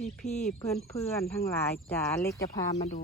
พี่พี่เพื่อนเพื่อนทั้งหลายจ๋าเล็กจะพามาดู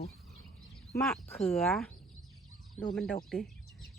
มะเขือ ดูมันดกดิ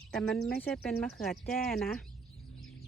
แต่มันไม่ใช่เป็นมะเขือแจ้นะ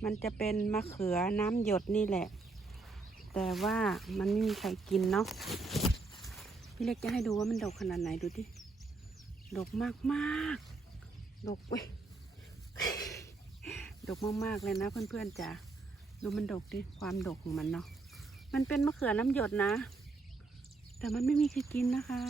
มันจะเป็นมะเขือน้ำหยดนี่แหละ แต่ว่ามันไม่มีใครกินเนาะพี่เล็กจะให้ดูว่ามันดกขนาดไหนดูดิดกมากมากดกเว้ยดกมากๆเลยนะเพื่อนๆจ๋าดูมันดกดิความดกของมันเนาะ มันเป็นมะเขือน้ำหยดนะ แต่มันไม่มีใครกินนะคะ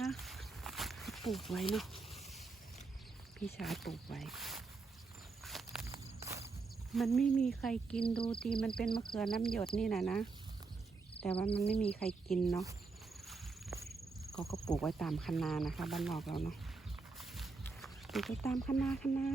ปลูกไว้เนาะพี่ชายปลูกไว้ มันไม่มีใครกินดูดีมันเป็นมะเขือน้ำหยดนี่นะนะ แต่ว่ามันไม่มีใครกินเนาะเขาก็ปลูกไว้ตามคันนานะคะ บ้านนอกเราเนาะปลูกไว้ตามคันนาคันนา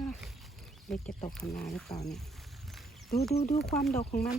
เล็กจะตกคันนาหรือเปล่าเนี่ยดูดูดูความดกของมัน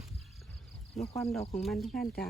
ดูความดอกของมันทุกท่านจ้ะ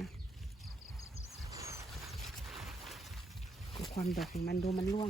ดูความดอกของมันดูมันร่วง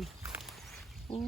โอ้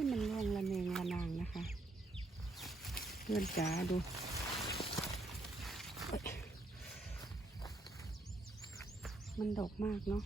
ยมันร่วงละเนงละนางนะคะ เพื่อนจ๋าดูมันดกมากเนาะ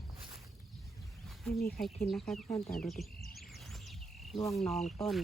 ไม่มีใครกินนะคะทุกท่านแต่ดูดิ ร่วงนองต้น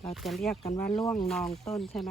เราจะเรียกกันว่าร่วงนองต้นใช่ไหม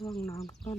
ร่วงนองต้น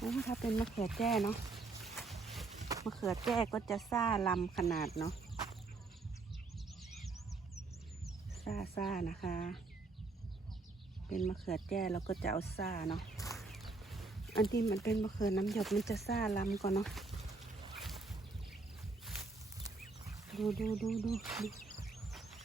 ถ้าเป็นมะเขือแจ้เนาะ มะเขือแจ้ก็จะซ่าลำขนาดเนาะ ซ่าซ่านะคะ เป็นมะเขือแจ้เราก็จะเอาซ่าเนาะ อันที่มันเป็นมะเขือน้ำหยดมันจะซ่าลำกว่าเนาะดูดูดูดูดู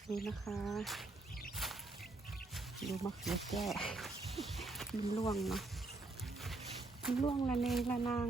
ดูนะคะ ดูมะเขือแจ้มันร่วงเนาะ มันร่วงละเนงละนาง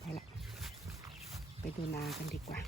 ไปละ ไปดูนากันดีกว่า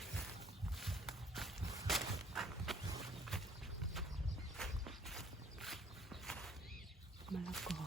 มะละกอ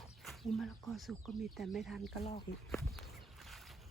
อุยมะละกอสุกก็มีแต่ไม่ทันกระลอกเนี่ย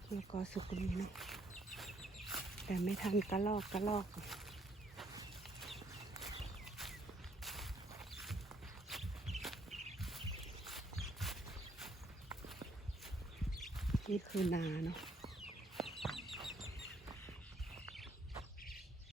มะละกอสุกก็มีนะแต่ไม่ทันกระลอกกระลอก นี่คือนาเนาะ